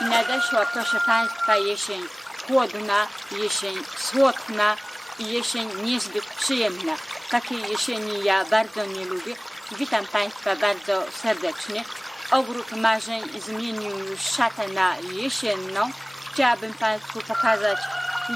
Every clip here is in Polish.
Nadeszła, proszę Państwa, jesień chłodna, jesień słodna i jesień niezbyt przyjemna. Takiej jesieni ja bardzo nie lubię. Witam Państwa bardzo serdecznie. Ogród marzeń zmienił już szatę na jesienną. Chciałabym Państwu pokazać,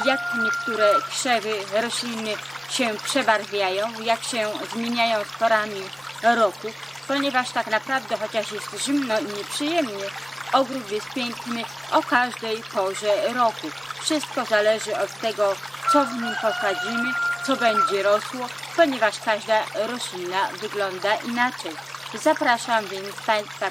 jak niektóre krzewy, rośliny się przebarwiają, jak się zmieniają z porami roku, ponieważ tak naprawdę, chociaż jest zimno i nieprzyjemnie, ogród jest piękny o każdej porze roku. Wszystko zależy od tego, co w nim posadzimy, co będzie rosło, ponieważ każda roślina wygląda inaczej. Zapraszam więc Państwa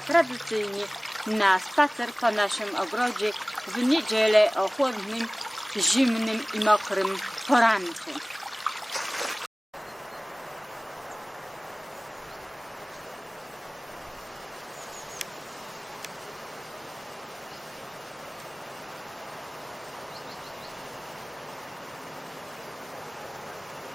tradycyjnie na spacer po naszym ogrodzie w niedzielę o chłodnym, zimnym i mokrym poranku.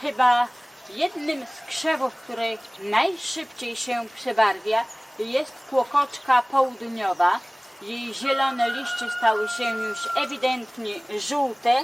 Chyba jednym z krzewów, który najszybciej się przebarwia, jest kłokoczka południowa. Jej zielone liście stały się już ewidentnie żółte,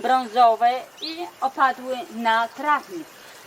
brązowe i opadły na trawnik.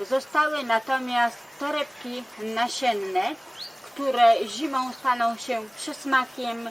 Zostały natomiast torebki nasienne, które zimą staną się przysmakiem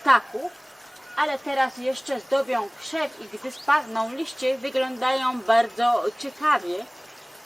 ptaków, ale teraz jeszcze zdobią krzew i gdy spadną liście, wyglądają bardzo ciekawie.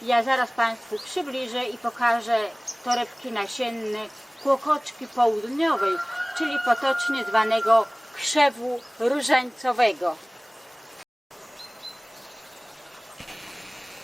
Ja zaraz Państwu przybliżę i pokażę torebki nasienne kłokoczki południowej, czyli potocznie zwanego krzewu różańcowego.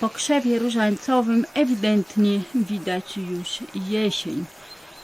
Po krzewie różańcowym ewidentnie widać już jesień.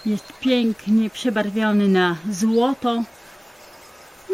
Jest pięknie przebarwiony na złoto,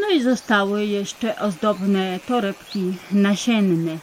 no i zostały jeszcze ozdobne torebki nasienne.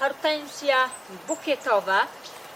Hortensja bukietowa,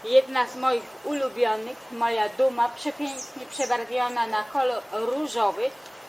jedna z moich ulubionych, moja duma, przepięknie przebarwiona na kolor różowy.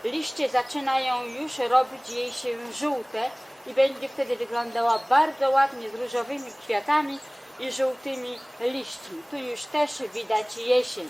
Liście zaczynają już robić jej się żółte i będzie wtedy wyglądała bardzo ładnie z różowymi kwiatami i żółtymi liśćmi. Tu już też widać jesień.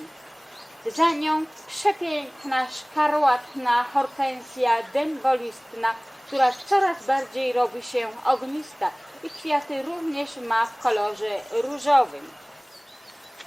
Za nią przepiękna, szkarłatna hortensja dębolistna, która coraz bardziej robi się ognista i kwiaty również ma w kolorze różowym.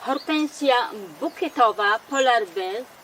Hortensja bukietowa Polar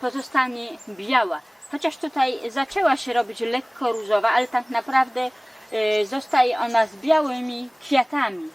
pozostanie biała, chociaż tutaj zaczęła się robić lekko różowa, ale tak naprawdę e, zostaje ona z białymi kwiatami.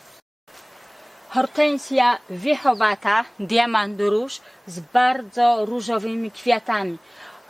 Hortensja wiechowata, diamant róż z bardzo różowymi kwiatami.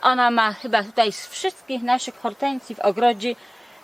Ona ma chyba tutaj z wszystkich naszych hortensji w ogrodzie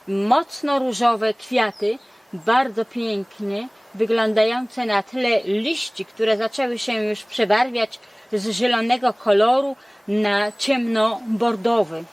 mocno różowe kwiaty, bardzo pięknie wyglądające na tle liści, które zaczęły się już przebarwiać z zielonego koloru na ciemno-bordowy.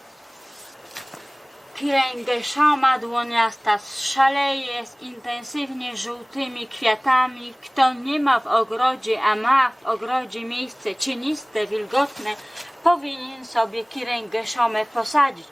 Kręgeszoma dłoniasta szaleje z intensywnie żółtymi kwiatami. Kto nie ma w ogrodzie, a ma w ogrodzie miejsce cieniste, wilgotne, powinien sobie kiręgeszomę posadzić,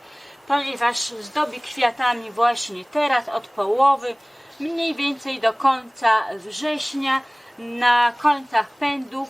ponieważ zdobi kwiatami właśnie teraz od połowy, mniej więcej do końca września, na końcach pędów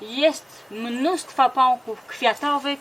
jest mnóstwo pąków kwiatowych,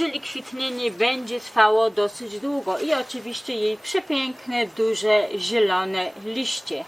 czyli kwitnienie będzie trwało dosyć długo i oczywiście jej przepiękne, duże, zielone liście.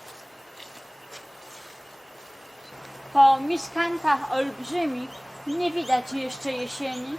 Po miskantach olbrzymich nie widać jeszcze jesieni.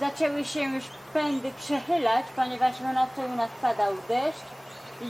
Zaczęły się już pędy przechylać, ponieważ w nocy u nas padał deszcz.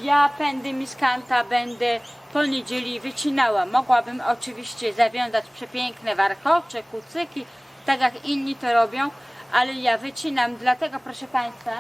Ja pędy miskanta będę po niedzieli wycinała. Mogłabym oczywiście zawiązać przepiękne warkocze, kucyki, tak jak inni to robią, ale ja wycinam dlatego, proszę Państwa,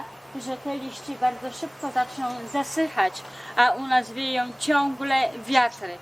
że te liście bardzo szybko zaczną zasychać, a u nas wieją ciągle wiatry.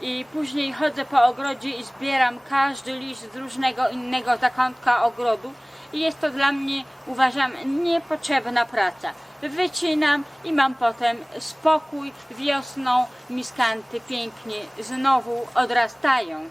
I później chodzę po ogrodzie i zbieram każdy liść z różnego innego zakątka ogrodu i jest to dla mnie, uważam, niepotrzebna praca. Wycinam i mam potem spokój. Wiosną miskanty pięknie znowu odrastają.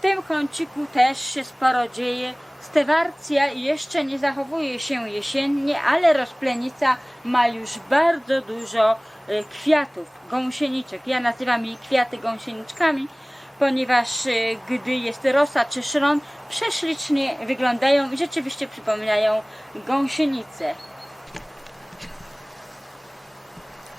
tym kąciku też się sporo dzieje. Stewarcja jeszcze nie zachowuje się jesiennie, ale rozplenica ma już bardzo dużo e, kwiatów, gąsieniczek. Ja nazywam jej kwiaty gąsieniczkami, ponieważ e, gdy jest rosa czy szron, prześlicznie wyglądają i rzeczywiście przypominają gąsienice.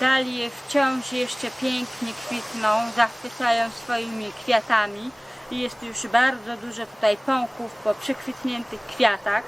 Dalie wciąż jeszcze pięknie kwitną, zachwycają swoimi kwiatami. Jest już bardzo dużo tutaj pąków po przekwitniętych kwiatach,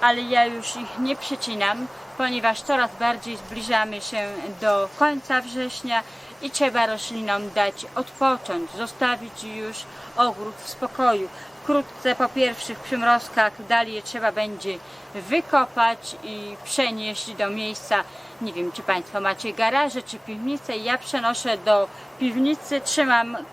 ale ja już ich nie przecinam, ponieważ coraz bardziej zbliżamy się do końca września i trzeba roślinom dać odpocząć, zostawić już ogród w spokoju. Wkrótce po pierwszych przymrozkach dalie trzeba będzie wykopać i przenieść do miejsca. Nie wiem, czy Państwo macie garaże czy piwnice. Ja przenoszę do piwnicy, trzymam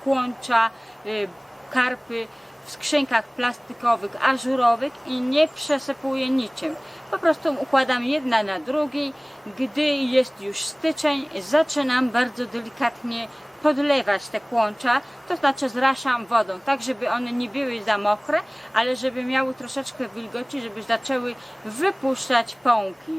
kłącza, y, karpy w skrzynkach plastikowych, ażurowych i nie przesypuję niczym. Po prostu układam jedna na drugiej. Gdy jest już styczeń, zaczynam bardzo delikatnie podlewać te kłącza, to znaczy zraszam wodą, tak żeby one nie były za mokre, ale żeby miały troszeczkę wilgoci, żeby zaczęły wypuszczać pąki.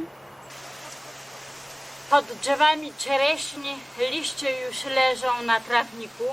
Pod drzewami czereśni liście już leżą na trawniku.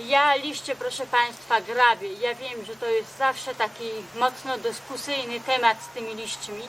Ja liście, proszę Państwa, grabię. Ja wiem, że to jest zawsze taki mocno dyskusyjny temat z tymi liśćmi.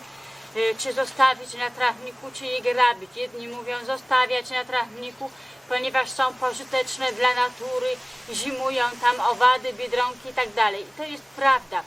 Y, Czy zostawić na trawniku, czy je grabić. Jedni mówią zostawiać na trawniku, ponieważ są pożyteczne dla natury, zimują tam owady, biedronki i tak. I to jest prawda.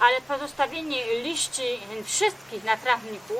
Ale pozostawienie liści wszystkich na trawniku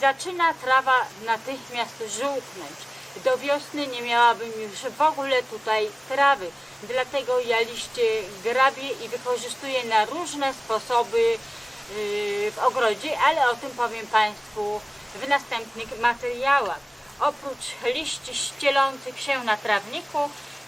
zaczyna trawa natychmiast żółknąć. Do wiosny nie miałabym już w ogóle tutaj trawy. Dlatego ja liście grabię i wykorzystuję na różne sposoby yy, w ogrodzie, ale o tym powiem Państwu w następnych materiałach. Oprócz liści ścielących się na trawniku,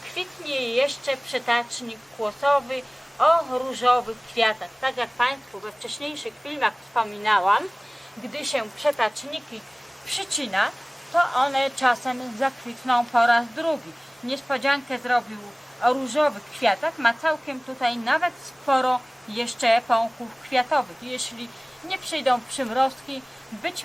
kwitnie jeszcze przetacznik kłosowy o różowych kwiatach. Tak jak Państwu we wcześniejszych filmach wspominałam, gdy się przetaczniki przycina, to one czasem zakwitną po raz drugi. Niespodziankę zrobił o różowych kwiatach, ma całkiem tutaj nawet sporo jeszcze pąków kwiatowych. Jeśli nie przyjdą przymrozki, być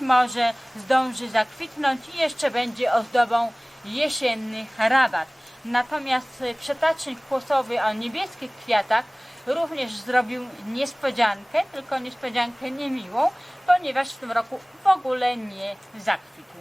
może zdąży zakwitnąć i jeszcze będzie ozdobą jesiennych rabat. Natomiast y, przetacznik kłosowy o niebieskich kwiatach również zrobił niespodziankę, tylko niespodziankę niemiłą, ponieważ w tym roku w ogóle nie zakwitł.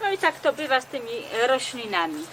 No i tak to bywa z tymi roślinami.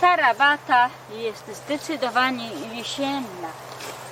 Ta rabata jest zdecydowanie jesienna.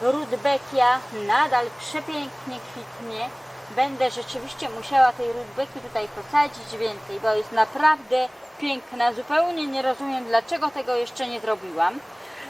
Rudbekia nadal przepięknie kwitnie. Będę rzeczywiście musiała tej rudbeki tutaj posadzić więcej, bo jest naprawdę piękna. Zupełnie nie rozumiem, dlaczego tego jeszcze nie zrobiłam.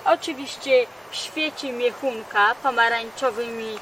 Oczywiście świeci miechunka pomarańczowymi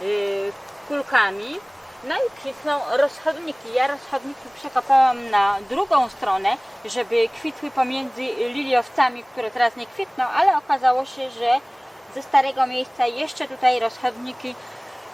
yy, kulkami. No i kwitną rozchodniki. Ja rozchodniki przekopałam na drugą stronę, żeby kwitły pomiędzy liliowcami, które teraz nie kwitną, ale okazało się, że ze starego miejsca jeszcze tutaj rozchodniki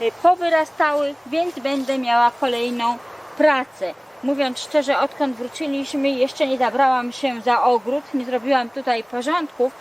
y, powyrastały, więc będę miała kolejną pracę. Mówiąc szczerze, odkąd wróciliśmy, jeszcze nie zabrałam się za ogród, nie zrobiłam tutaj porządków,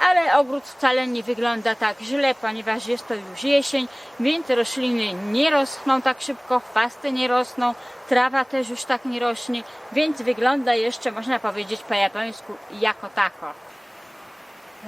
ale ogród wcale nie wygląda tak źle, ponieważ jest to już jesień, więc rośliny nie rosną tak szybko, chwasty nie rosną, trawa też już tak nie rośnie, więc wygląda jeszcze, można powiedzieć po japońsku, jako tako.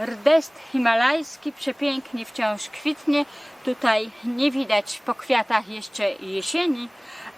Rdest himalajski przepięknie wciąż kwitnie. Tutaj nie widać po kwiatach jeszcze jesieni,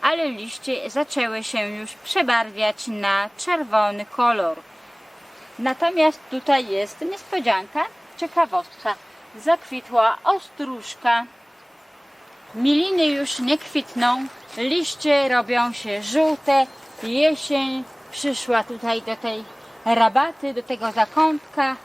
ale liście zaczęły się już przebarwiać na czerwony kolor. Natomiast tutaj jest niespodzianka, ciekawostka. Zakwitła ostróżka. Miliny już nie kwitną, liście robią się żółte. Jesień przyszła tutaj do tej rabaty, do tego zakątka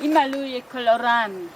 i maluje kolorami.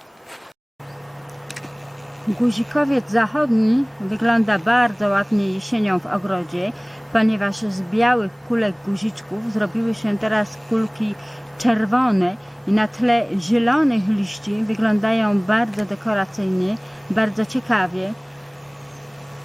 Guzikowiec zachodni wygląda bardzo ładnie jesienią w ogrodzie, ponieważ z białych kulek guziczków zrobiły się teraz kulki czerwone i na tle zielonych liści wyglądają bardzo dekoracyjnie, bardzo ciekawie.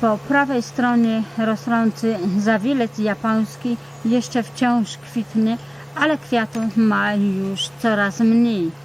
Po prawej stronie rosnący zawilec japoński jeszcze wciąż kwitnie, ale kwiatów ma już coraz mniej.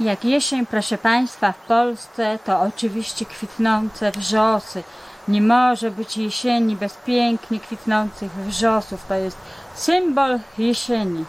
Jak jesień, proszę Państwa, w Polsce to oczywiście kwitnące wrzosy. Nie może być jesieni bez pięknie kwitnących wrzosów. To jest symbol jesieni.